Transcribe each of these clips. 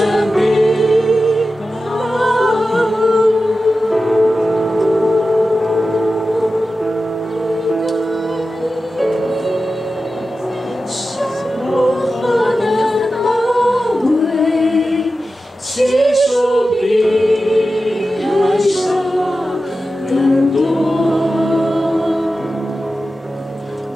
worship be.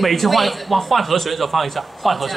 每次换换换和弦的时候放一下，换和弦。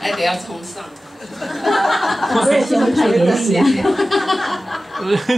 还，得要冲上。我也喜欢踩着鞋。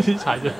你 踩着。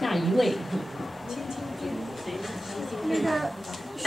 下一位。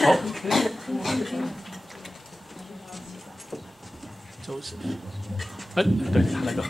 好。就是。哎，对，那个。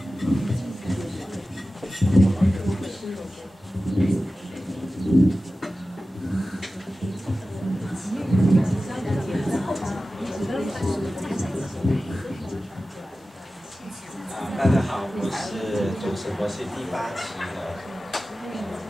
大家好，我是主持我是第八期的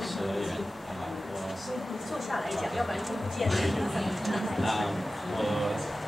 学员啊，我坐下来讲，要不然听不见。啊，我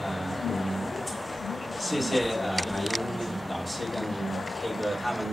呃，谢谢呃跟 K 哥他们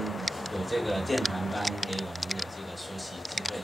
有这个键盘班给我们的这个学习机会。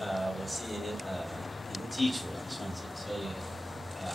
呃，我是呃零基础的算是，所以呃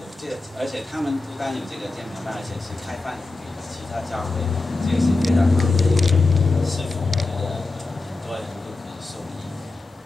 有这而且他们不单有这个键盘班，而且是开放给其。他教会这个是非常好的一个师傅，我觉得很多人都可以受益。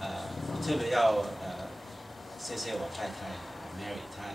呃，特别要呃谢谢我太太 Mary，她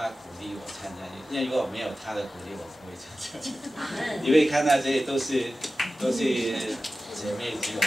她鼓励我参加，因为如果没有他的鼓励，我不会参加。你会看到这些都是都是姐妹只有。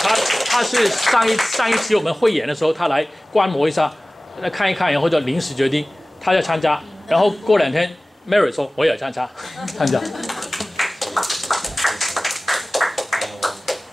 他他是上一上一期我们汇演的时候，他来观摩一下，来看一看，然后就临时决定他要参加，然后过两天。Mary 说：“我也参加，参加。”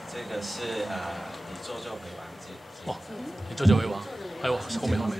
这个是呃，你做做为王这。哦，你做做为王，还有后面后面。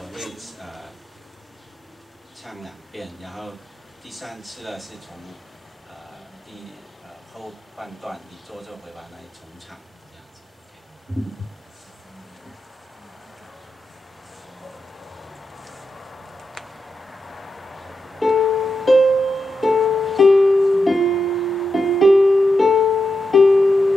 我会呃然后第三次呢是从呃第呃后半段你做这回王来重唱这样子。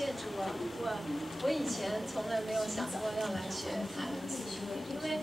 建筑啊，我我以前从来没有想过要来学弹琴，因为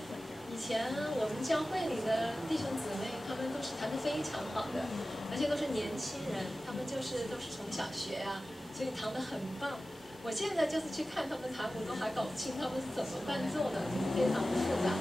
以前我们教会里的弟兄姊妹，他们都是弹得非常好的，而且都是年轻人，他们就是都是从小学啊，所以弹得很棒。我现在就是去看他们弹，我都还搞不清他们是怎么伴奏的，非常复杂。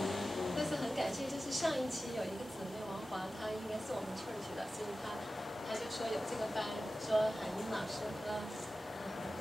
但是很感谢，就是上一期有一个姊妹王华，她应该是我们 church 的，所以她她就说有这个班，说海英老师和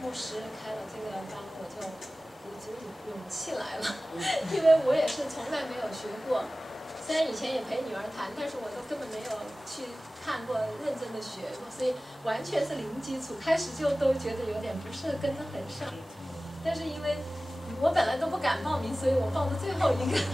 牧师开了这个班，我就鼓足勇气来了，因为我也是从来没有学过。虽然以前也陪女儿谈，但是我都根本没有去看过、认真的学过，所以完全是零基础。开始就都觉得有点不是跟得很上，但是因为我本来都不敢报名，所以我报的最后一个。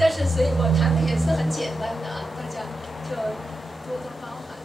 但是，所以我弹的也是很简单的啊，大家就多多包涵。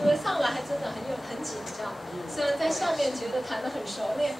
因为上来还真的很有很紧张，虽然在下面觉得弹得很熟练，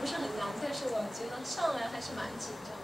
不是很难，但是我觉得上来还是蛮紧张的。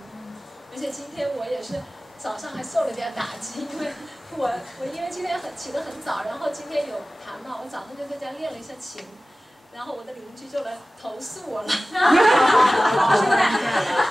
而且今天我也是早上还受了点打击，因为我我因为今天很起得很早，然后今天有弹嘛，我早上就在家练了一下琴，然后我的邻居就来投诉我了，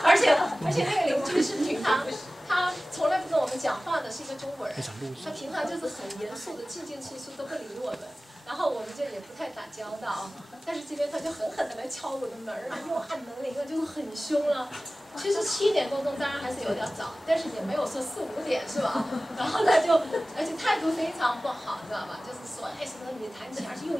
而且而且那个邻居是平常他从来不跟我们讲话的，是一个中国人，他平常就是很严肃的进进出出都不理我们。然后我们就也不太打交道，但是这边他就狠狠的来敲我的门儿啊，又按门铃啊，就是很凶了。其实七点多钟当然还是有点早，但是也没有说四五点是吧？然后他就，而且态度非常不好，知道吧？就是说，哎，什么你弹琴，而且用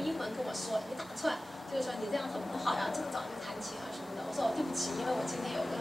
英文跟我说，一大串，就是说你这样很不好呀，这么早就弹琴啊什么的。我说对不起，因为我今天有个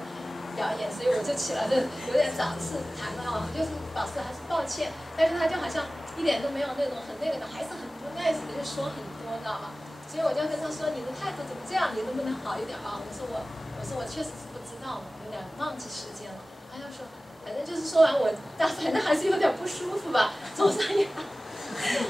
表演，所以我就起来的有点早，是谈了啊，就是老师还是抱歉。但是他就好像一点都没有那种很那个的，还是很。nice 的就说很多，知道吧？所以我就跟他说：“你的态度怎么这样？你能不能好一点啊？”我说：“我，我说我确实是不知道，有点忘记时间了。”他就说：“反正就是说完我，但反正还是有点不舒服吧，走上也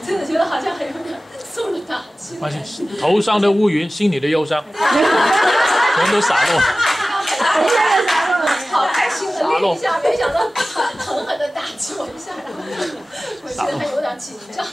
真的觉得好像很有点受了打击。”发现头上的乌云，心里的忧伤，全都洒落。一下，没想到狠狠的打击我一下，我现在还有点紧张。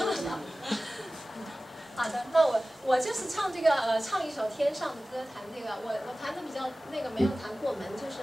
好的，那我我就是唱这个呃，唱一首天上的歌，弹这个，我我弹的比较那个，没有弹过门，就是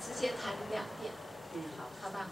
直接弹两遍。嗯，好，好吧。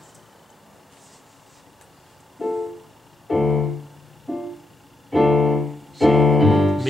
明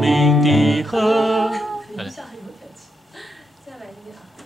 明的河。缓缓流进我的心窝。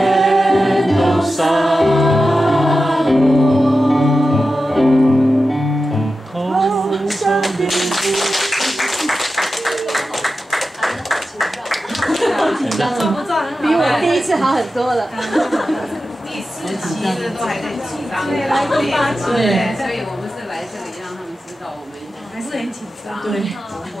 是很紧张，对不会，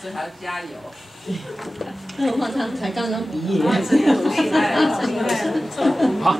所以还要加油。更何况他们才刚刚毕业。厉害，很厉害。好，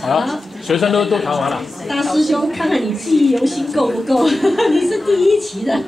好了，学生都都谈完了。大师兄，看看你记忆犹新够不够？你是第一期的。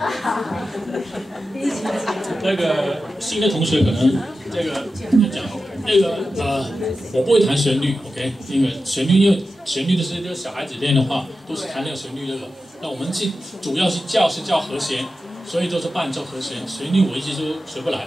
那个新的同学可能这个就讲那个呃，我不会弹旋律，OK？因为旋律因为旋律的是就是小孩子练的话，都是弹那个旋律这个。那我们是主要是教是教和弦，所以都是伴奏和弦，旋律我一直都学不来，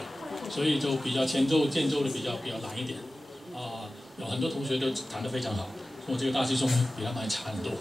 所以就比较前奏间奏的比较比较难一点。啊、有很多同学都弹得非常好，我这个大师兄比他们还差很多。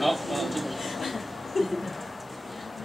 好，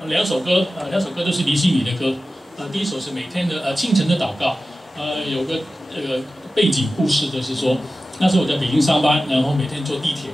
呃，两首歌，呃，两首歌都是李心米的歌。呃，第一首是每天的呃清晨的祷告，呃，有个这个背景故事，就是说那时候我在北京上班，然后每天坐地铁，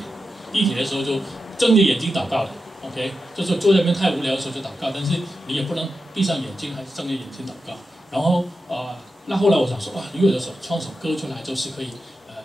地铁的时候就睁着眼睛祷告了。OK，就是坐在那边太无聊的时候就祷告，但是你也不能闭上眼睛，还是睁着眼睛祷告。然后呃，那后来我想说，哇，如果有首创首歌出来，就是可以呃，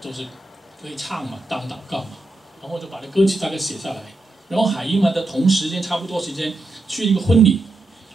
就是可以唱嘛，当祷告嘛。然后就把那歌曲大概写下来。然后海英们的同时间差不多时间去一个婚礼，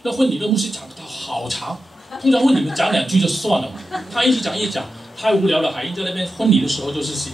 那婚礼的牧师讲好长，通常问你们讲两句就算了嘛，他一直讲一直讲，太无聊了。海英在那边婚礼的时候就是写，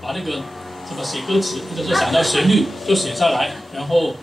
把那个什么写歌词，或者是想到旋律就写下来，然后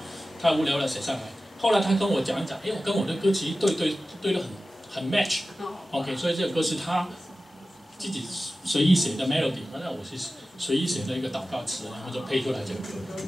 太无聊了写下来。后来他跟我讲一讲，哎，我跟我的歌词一对对对的很很 match。OK，所以这个歌是他自己随意写的 melody，反正我是随意写的一个祷告词，然后就配出来这个歌。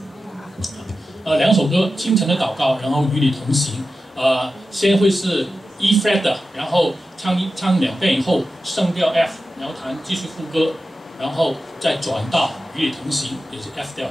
呃，两首歌，清晨的祷告，然后与你同行。呃，先会是 E flat，然后唱一唱两遍以后升调 F，然后弹继续副歌，然后再转到与你同行，也是 F 调。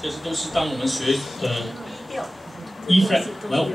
这是都是当我们学呃 E flat，然后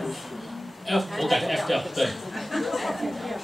F 我改成 F 调，对。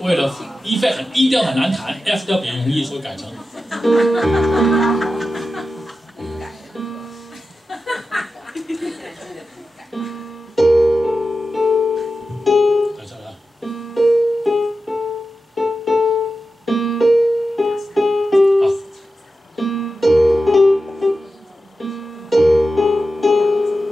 为了 E flat 很 E 调很难弹，F 调比较容易，所以改成。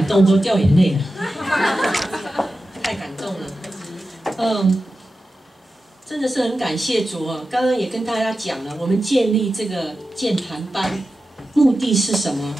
感动都掉眼泪了，太感动了。嗯，真的是很感谢主哦。刚刚也跟大家讲了，我们建立这个键盘班，目的是什么？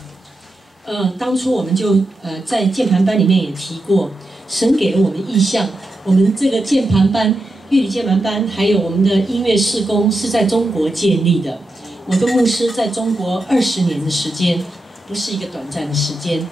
呃，当初我们就呃在键盘班里面也提过，神给了我们意向，我们这个键盘班、乐理键盘班，还有我们的音乐事工是在中国建立的。我跟牧师在中国二十年的时间，不是一个短暂的时间。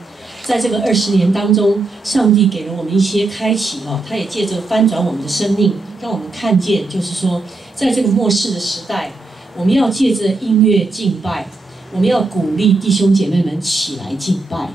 在这个二十年当中，上帝给了我们一些开启哦，他也借着翻转我们的生命，让我们看见，就是说，在这个末世的时代，我们要借着音乐敬拜，我们要鼓励弟兄姐妹们起来敬拜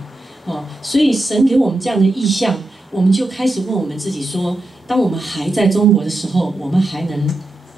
哦。所以神给我们这样的意向，我们就开始问我们自己说：当我们还在中国的时候，我们还能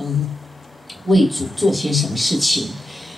嗯为主做些什么事情？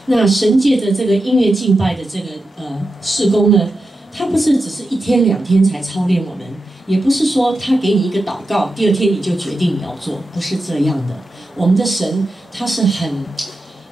那神借着这个音乐敬拜的这个呃事工呢，他不是只是一天两天才操练我们，也不是说他给你一个祷告，第二天你就决定你要做，不是这样的。我们的神他是很，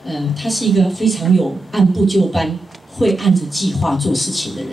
呃，他是一个非常有按部就班，会按着计划做事情的人，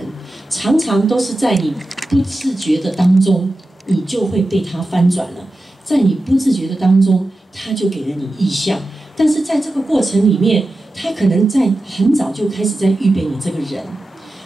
常常都是在你不自觉的当中，你就会被他翻转了，在你不自觉的当中，他就给了你意向，但是在这个过程里面。他可能在很早就开始在预备你这个人，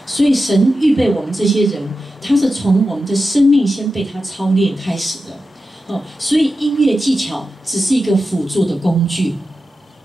所以神预备我们这些人，他是从我们的生命先被他操练开始的，哦，所以音乐技巧只是一个辅助的工具，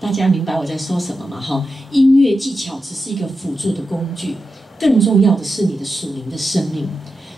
大家明白我在说什么吗？哈，音乐技巧只是一个辅助的工具，更重要的是你的属灵的生命。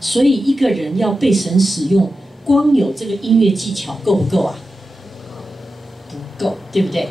所以一个人要被神使用，光有这个音乐技巧够不够啊？不够，对不对？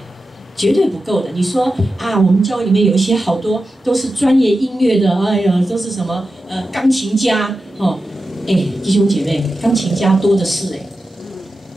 绝对不够的。你说啊，我们教会里面有一些好多都是专业音乐的，哎呀，都是什么呃钢琴家，哦，哎，弟兄姐妹，钢琴家多的是哎，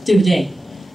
对不对？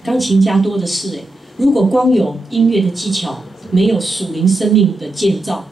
钢琴家多的是哎。如果光有音乐的技巧，没有属灵生命的建造，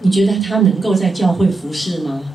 你觉得他能够在教会服侍吗？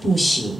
不行，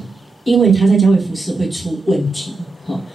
因为他在教会服侍会出问题。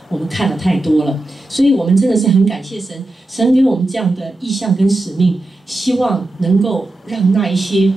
我们看的太多了，所以我们真的是很感谢神，神给我们这样的意向跟使命，希望能够让那一些，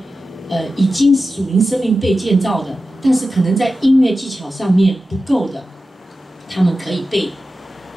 呃，已经属灵生命被建造的，但是可能在音乐技巧上面不够的，他们可以被，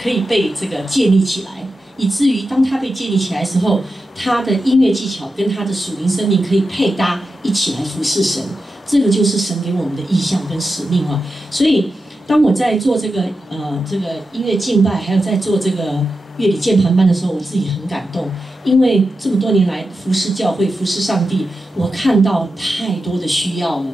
可以被这个建立起来，以至于当他被建立起来时候，他的音乐技巧跟他的属灵生命可以配搭一起来服侍神，这个就是神给我们的意向跟使命啊，所以。当我在做这个呃这个音乐敬拜，还有在做这个乐理键盘班的时候，我自己很感动，因为这么多年来服侍教会、服侍上帝，我看到太多的需要了。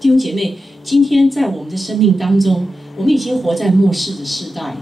弟兄姐妹，今天在我们的生命当中，我们已经活在末世的时代。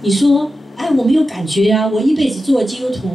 你说，哎，我没有感觉呀，我一辈子做基督徒，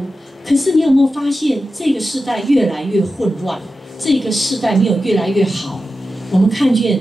可是你有没有发现，这个时代越来越混乱，这个时代没有越来越好？我们看见。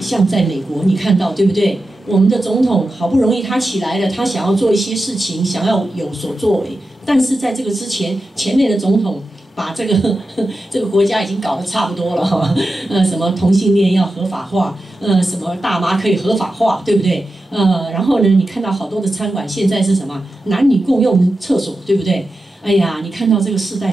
像在美国，你看到对不对？我们的总统好不容易他起来了，他想要做一些事情，想要有所作为。但是在这个之前，前面的总统把这个 这个国家已经搞得差不多了哈。呃，什么同性恋要合法化，呃，什么大麻可以合法化，对不对？呃，然后呢，你看到好多的餐馆现在是什么男女共用厕所，对不对？哎呀，你看到这个时代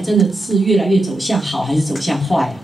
真的是越来越走向好还是走向坏？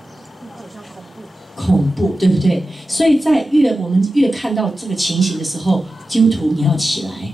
恐怖，对不对？所以在越我们越看到这个情形的时候，基督徒你要起来。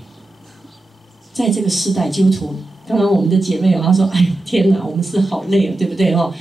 在这个时代，基督徒，刚刚我们的姐妹有她说：“哎，天哪，我们是好累啊，对不对？”哦，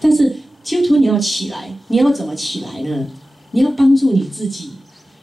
但是基督徒你要起来，你要怎么起来呢？你要帮助你自己，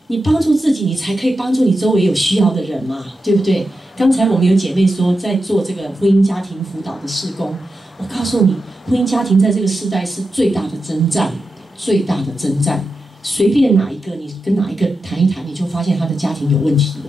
你帮助自己，你才可以帮助你周围有需要的人嘛，对不对？刚才我们有姐妹说在做这个婚姻家庭辅导的事工，我告诉你，婚姻家庭在这个时代是最大的征战。最大的征战，随便哪一个，你跟哪一个谈一谈，你就发现他的家庭有问题了。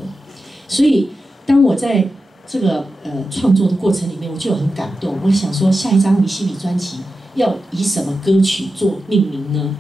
所以，当我在这个呃创作的过程里面，我就很感动。我想说，下一张米西米专辑要以什么歌曲做命名呢？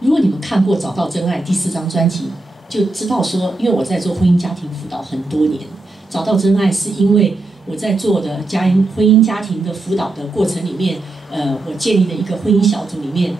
如果你们看过《找到真爱》第四张专辑，就知道说，因为我在做婚姻家庭辅导很多年，《找到真爱》是因为我在做的家婚姻家庭的辅导的过程里面，呃，我建立的一个婚姻小组里面。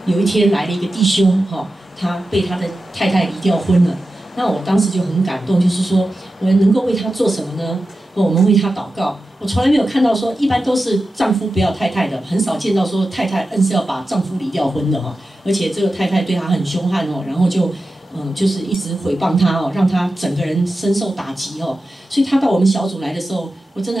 有一天来了一个弟兄，哈，他被他的太太离掉婚了。那我当时就很感动，就是说我能够为他做什么呢？我们为他祷告。我从来没有看到说，一般都是丈夫不要太太的，很少见到说太太硬是要把丈夫离掉婚的哈。而且这个太太对他很凶悍哦，然后就嗯，就是一直诽谤他哦，让他整个人深受打击哦。所以他到我们小组来的时候，我真的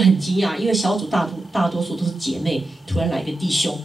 很惊讶，因为小组大多大多数都是姐妹，突然来一个弟兄。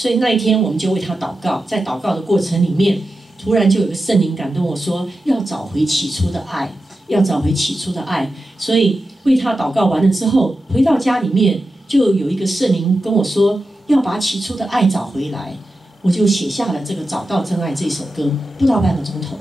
所以那一天，我们就为他祷告。在祷告的过程里面，突然就有个圣灵感动我说，要找回起初的爱，要找回起初的爱。所以为他祷告完了之后，回到家里面就有一个圣灵跟我说，要把起初的爱找回来。我就写下了这个《找到真爱》这首歌，不到半个钟头。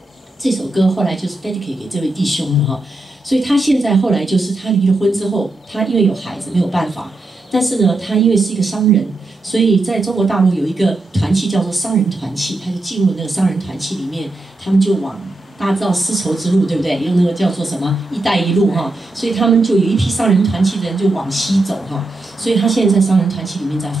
这首歌后来就是 dedicate 给这位弟兄了哈。所以他现在后来就是他离了婚之后，他因为有孩子没有办法，但是呢，他因为是一个商人，所以在中国大陆有一个团契叫做商人团契，他就进入那个商人团契里面，他们就往大家知道丝绸之路对不对？用那个叫做什么“一带一路”哈，所以他们就有一批商人团契的人就往西走哈，所以他现在在商人团契里面在服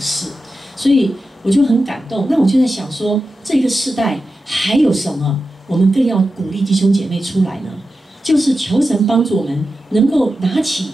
侍，所以我就很感动。那我就在想说，这个时代还有什么，我们更要鼓励弟兄姐妹出来呢？就是求神帮助我们能够拿起，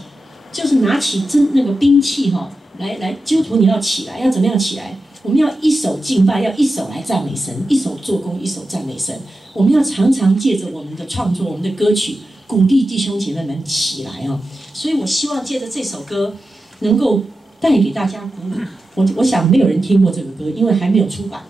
就是拿起真那个兵器哈，来来，基督徒你要起来，要怎么样起来？我们要一手敬拜，要一手来赞美神，一手做工，一手赞美神。我们要常常借着我们的创作，我们的歌曲，鼓励弟兄姐妹们起来啊！所以我希望借着这首歌，能够带给大家鼓舞。我我想没有人听过这个歌，因为还没有出版。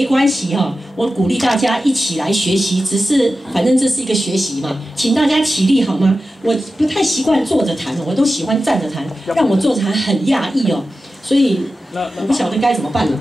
没关系哈、我鼓励大家一起来学习，只是反正这是一个学习嘛，请大家起立好吗？我不太习惯坐着弹，我都喜欢站着弹，让我坐着弹很压抑哦，所以我不晓得该怎么办了。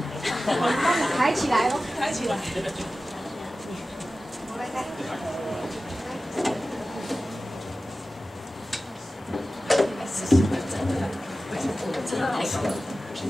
抬起来哦，抬起来。我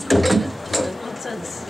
来正式。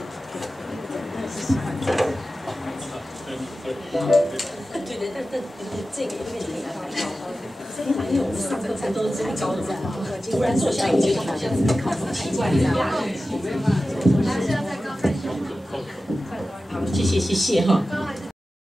对的，但但这个因为你太高，因为我们上课才都是太高的，突然坐下来，我觉得好像很奇怪一样。好，谢谢谢谢哈。